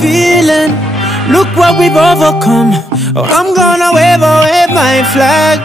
feeling. Look what we've overcome. Oh, I'm gonna wave away my flag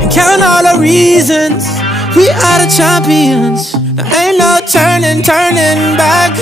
and count all the reasons we are the champions. There ain't no turning, turning back.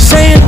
Saying,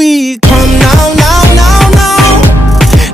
we come now, now, now, now.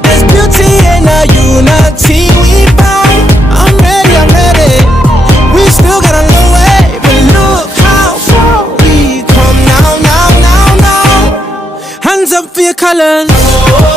There's beauty in the unity we found. I'm ready, I'm ready. We still got a long way, but look how far we come now, now, now, now. Hands up for your colors.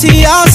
Till they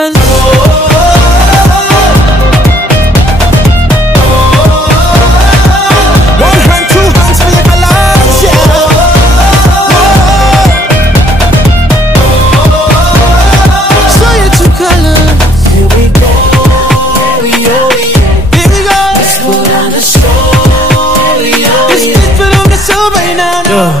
right now. now.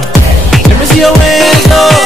Let me see your hands,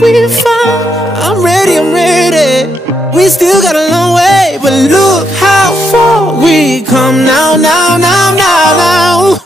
we found. I'm ready, I'm ready. We still got a long way, but look how far we come now, now, now, now, now.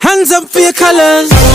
Hands up for your colors.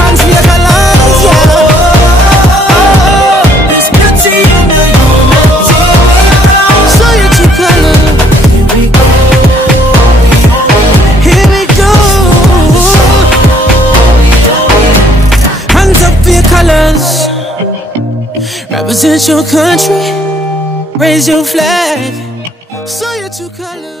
Represent your country. Raise your flag. Show your true colors.